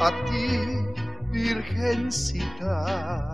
a ti, virgencita.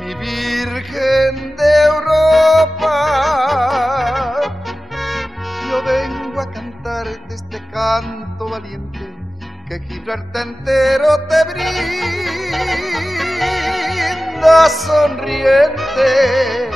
Mi virgen de Europa, yo vengo a cantarte este canto valiente que Gibraltar entero te brinda sonriente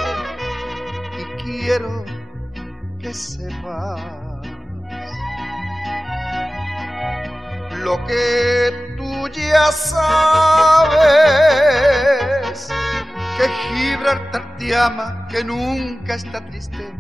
y quiero que sepas lo que tú ya sabes, que Gibraltar te ama, que nunca está triste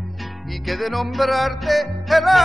y que de nombrarte el alma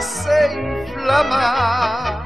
se inflama.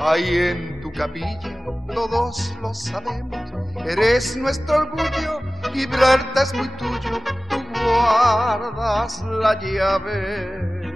Ahí en tu capilla todos lo sabemos, eres nuestro orgullo, Gibraltar es muy tuyo, tú guardas la llave.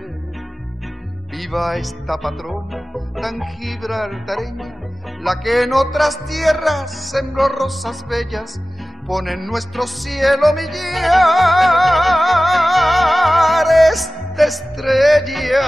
Viva esta patrona tan gibraltareña, la que en otras tierras sembró rosas bellas, pone en nuestro cielo millares de estrellas.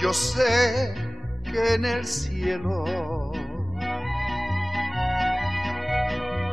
Yo sé que en el cielo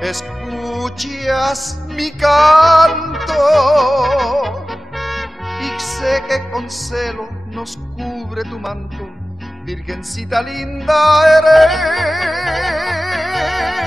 escuchas mi canto y sé que con celo nos cubre tu manto, Virgencita linda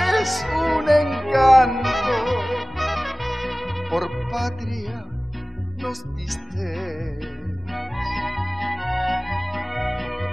eres un encanto, por patria nos diste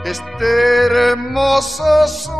este hermoso suelo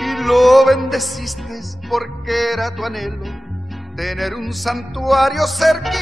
y lo bendeciste porque era tu anhelo tener un santuario cerquita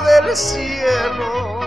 del cielo.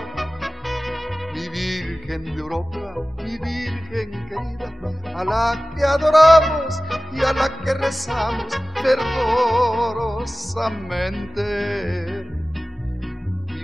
Mi Virgen de Europa, mi Virgen querida, a la que adoramos y a la que rezamos fervorosamente.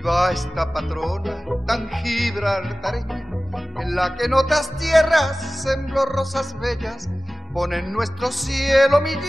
Viva esta patrona tan gibraltareña, en la que en otras tierras sembró rosas bellas, pone en nuestro cielo millares